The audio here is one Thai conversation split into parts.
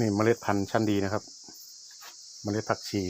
นี่เมล็ดพันธุ์ชั้นดีนะครับ เมล็ดผักชี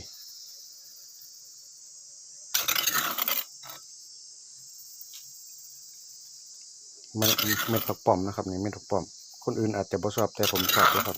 เม็ดเม็ดผักป้อมนะครับนี่เม็ดผักป้อม คนอื่นอาจจะบ่ชอบแต่ผมชอบนะครับ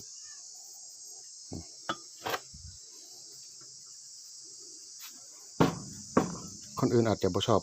คนอื่นอาจจะบ่ชอบ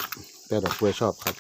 แต่ดอกกล้วยชอบครับ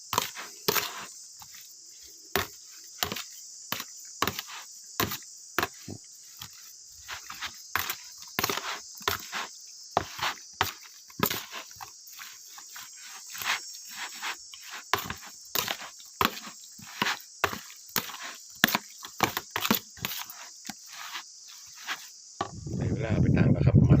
ในเวลาไปต่างแล้วครับมัน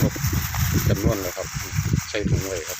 ครบจำนวนแล้วครับ ใส่ถุงไว้ครับ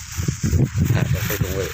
ถ้าจะใส่ถุงไว้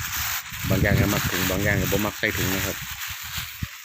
บางอย่างก็มักถุงบางอย่างก็บ่มักใส่ถุงนะครับ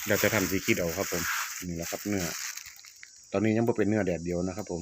เดี๋ยวจะทำสีคิดเอาครับ ผมนี่แหละครับ เนื้อ ตอนนี้ยังบ่เป็นเนื้อแดดเดียวนะครับ ผม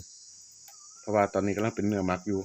เพราะว่าตอนนี้กำลังเป็นเนื้อมักอยู่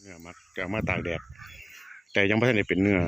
เนื้อมักจะมาตากแดด แต่ยังไม่ทันได้เป็นเนื้อ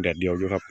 แดดเดียวอยู่ครับ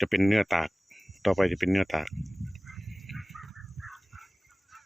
จะเป็นเนื้อตาก ต่อไปจะเป็นเนื้อตาก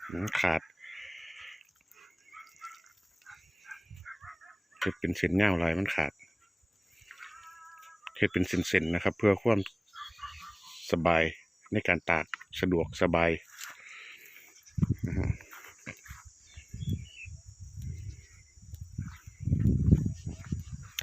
อืมขาดเฮ็ดเป็นเส้นเงาลายมันขาดเฮ็ดเป็นเส้นๆนะครับ เพื่อความสบายในการตากสะดวกสบาย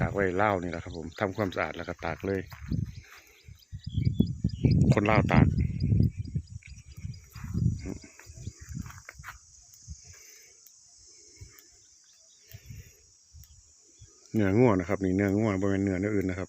ตากไว้เล่านี่แหละครับผมทำความสะอาดแล้วก็ตากเลย คนเล่าตากเนื้อง่วนะครับนี่เนื้อง่วบริเวณเนื้อเนื้ออื่นนะครับ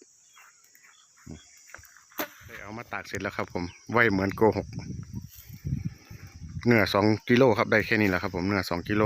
ได้เอามาตากเสร็จแล้วครับ ผมไว้เหมือนโกหกเนื้อสองกิโลครับได้แค่นี้แหละครับ ผมเนื้อสองกิโล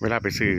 เวลาไปซื้อ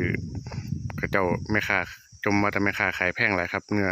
กระเจ้าแม่ค้าจมมาแต่แม่ค้าขายแพงหลายครับ เนื้อ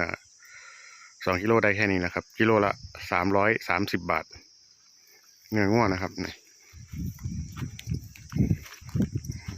สองกิโลได้แค่นี้แหละครับ กิโลละสามร้อยสามสิบบาทเนื้อง่วนะครับนี่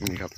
นี่ครับ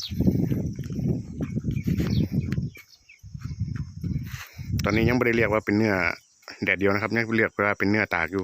ตอนนี้ยังไม่ได้เรียกว่าเป็นเนื้อแดดเดียวนะครับยังเรียกว่าเป็นเนื้อตากอยู่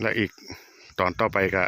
และอีกตอนต่อไปก็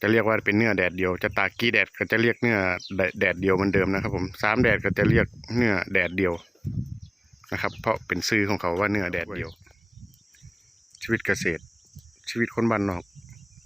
จะเรียกว่าเป็นเนื้อแดดเดียว จะตากกี่แดดก็จะเรียกเนื้อแดแดดเดียวเหมือนเดิมนะครับ ผมสามแดดก็จะเรียกเนื้อแดดเดียว นะครับ เพราะเป็นชื่อของเขาว่าเนื้อแดดเดียว ชีวิตเกษตร ชีวิตคนบ้านนอก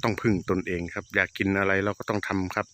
ต้องพึ่งตนเองครับ อยากกินอะไรเราก็ต้องทำครับ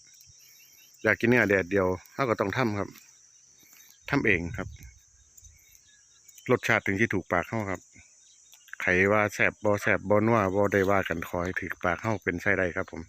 อยากกินเนื้อแดดเดียวเราก็ต้องทำครับทำเองครับ รสชาติถึงที่ถูกปากเขาครับไขว่าแสบบอแสบบอนัวบอได้ว่ากันคอยถือปากเข้าเป็นไส้ใดครับผม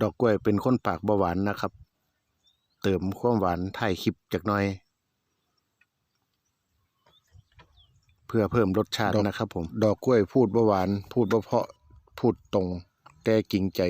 ดอกกล้วยเป็นคนปากเบาหวานนะครับ เติมความหวานถ่ายคลิปจากน้อย เพื่อเพิ่มรสชาตินะครับผม ดอกกล้วยพูดบาหวาน พูดว่าเพาะพูดตรง แต่จริงใจ